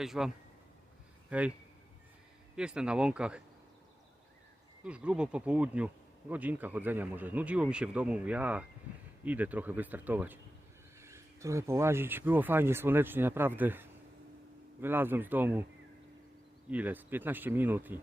Cześć Wam. Hej. Jestem na łąkach. Już grubo po południu. Godzinka chodzenia może. Nudziło mi się w domu. Ja idę trochę wystartować. Trochę połazić. Było fajnie, słonecznie, naprawdę. Wylazłem z domu. Ile? Z 15 minut i,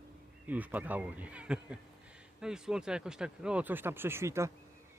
i już padało, nie? No i słońce jakoś tak, no coś tam prześwita.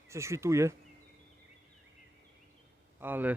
Prześwituje. Ale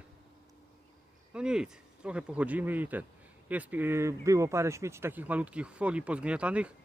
no nic, trochę pochodzimy i ten. Jest, yy, było parę śmieci takich malutkich folii pozgniatanych,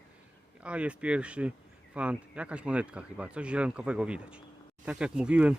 a jest pierwszy fant, jakaś monetka chyba, coś zielenkowego widać. Tak jak mówiłem,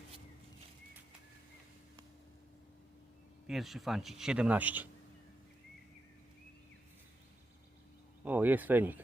pierwszy fancik, 17. O, jest fenik.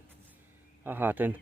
Aha, ten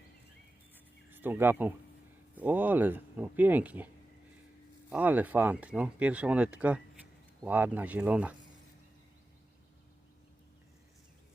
z tą gapą. O, ale no pięknie. Ale fant, no. Pierwsza monetka. Ładna, zielona.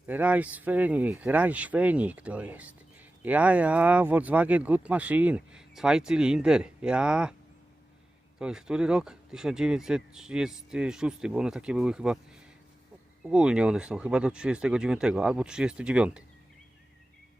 Reichsfenig, Reichsfenig to jest. Ja, ja, Volkswagen Good Machine. Zwei Zylinder, ja. To jest który rok? 1936, bo one takie były chyba, ogólnie one są, chyba do 39 albo 39.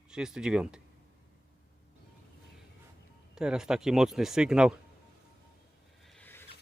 39. Teraz taki mocny sygnał.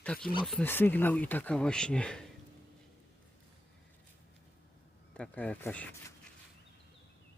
Taki mocny sygnał i taka właśnie taka jakaś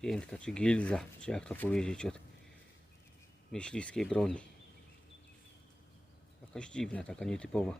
piętka czy gilza, czy jak to powiedzieć od myśliwskiej broni. Jakaś dziwna, taka nietypowa.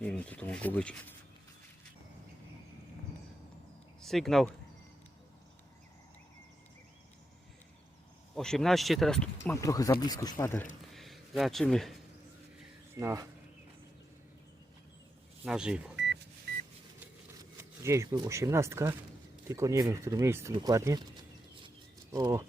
Nie wiem co to mogło być. Sygnał 18, teraz tu mam trochę za blisko szpader. Zobaczymy na na żywo. Gdzieś był 18, tylko nie wiem w którym miejscu dokładnie. O,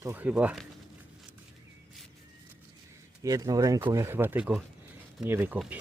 to chyba jedną ręką ja chyba tego nie wykopię.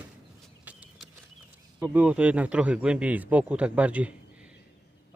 No było to jednak trochę głębiej z boku, tak bardziej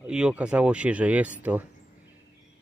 i okazało się, że jest to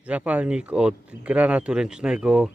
zapalnik od granatu ręcznego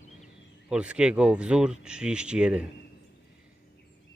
polskiego wzór 31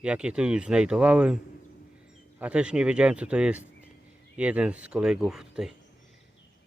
jakie tu już znajdowałem a też nie wiedziałem co to jest jeden z kolegów tutaj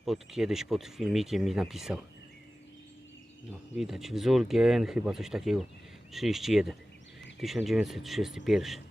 pod, kiedyś pod filmikiem mi napisał. No, widać wzór GN chyba coś takiego. 31 1931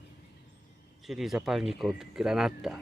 czyli zapalnik od granata.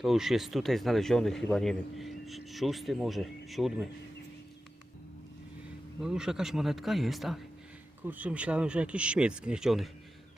To już jest tutaj znaleziony chyba nie wiem sz- szósty może siódmy. No już jakaś monetka jest a kurczę myślałem że jakiś śmieć zgnieciony.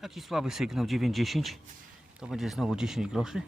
Taki słaby sygnał 9-10 to będzie znowu 10 groszy?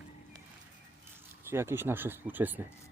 Czy jakieś nasze współczesne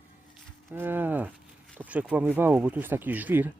a, to przekłamywało bo tu jest taki żwir.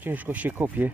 Ciężko się kopie.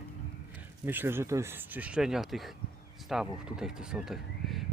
Myślę że to jest z czyszczenia tych stawów. Tutaj to są te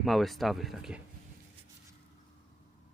małe stawy takie.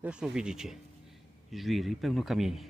Zresztą widzicie żwir i pełno kamieni.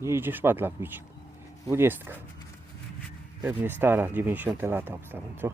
Nie idzie szpadla wbić. Dwudziestka. Pewnie stara 90 lata obstawiam co?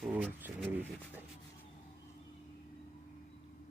Kurczę nie widzę tutaj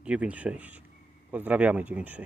9,6 pozdrawiamy 9,6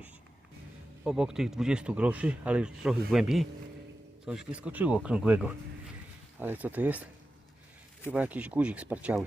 obok tych 20 groszy ale już trochę głębiej coś wyskoczyło okrągłego. Ale co to jest? chyba jakiś guzik sparciały.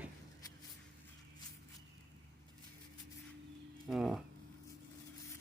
O,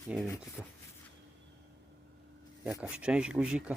nie wiem co to. Jakaś część guzika.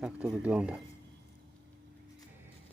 Tak to wygląda.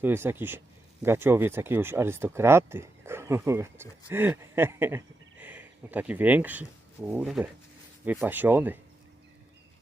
Tu jest jakiś gaciowiec jakiegoś arystokraty. Kurczę. no taki większy kurde wypasiony.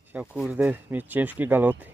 Chciał kurde mieć ciężkie galoty.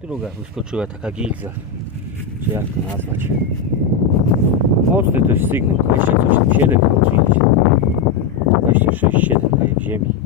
Druga wyskoczyła taka gilza. Czy jak to nazwać? Mocny to jest sygnał. 20 coś tam 7 chyba czy ileś 26 7 daje w ziemi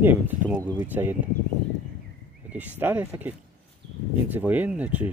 nie wiem co to mogły być za jedno. Jakieś stare takie międzywojenne czy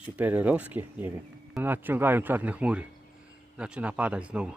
czy pererowskie, nie wiem. Nadciągają czarne chmury. Zaczyna padać znowu.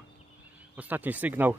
Ostatni sygnał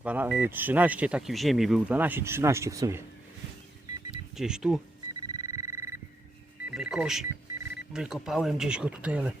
12, 13 taki w ziemi był, 12-13 w sumie. Gdzieś tu wykosi, wykopałem gdzieś go tutaj, ale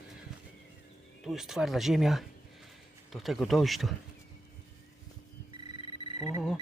tu jest twarda ziemia. Do tego dojść to... O,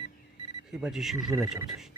chyba gdzieś już wyleciał coś.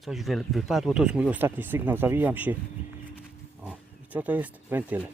Coś wy, wypadło, to jest mój ostatni sygnał, zawijam się. Co to jest? Wentylek.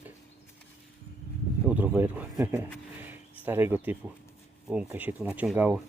od roweru. Starego typu. Gumkę się tu naciągało.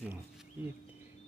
No i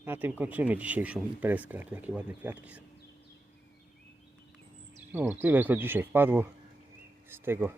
na tym kończymy dzisiejszą imprezkę. Tu jakie ładne kwiatki są. No, tyle to dzisiaj wpadło z tego.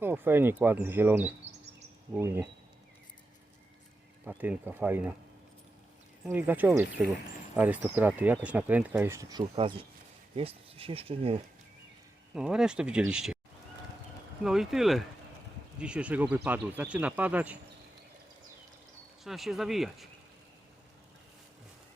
O, fenik ładny, zielony. Bujnie. Patynka fajna. No i gaciowiec tego arystokraty. Jakaś nakrętka jeszcze przy okazji. Jest coś jeszcze? Nie. No, resztę widzieliście. No i tyle dzisiejszego wypadu. Zaczyna padać. Trzeba się zawijać.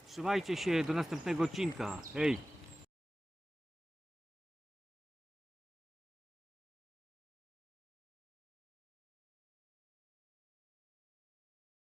Trzymajcie się do następnego odcinka. Hej!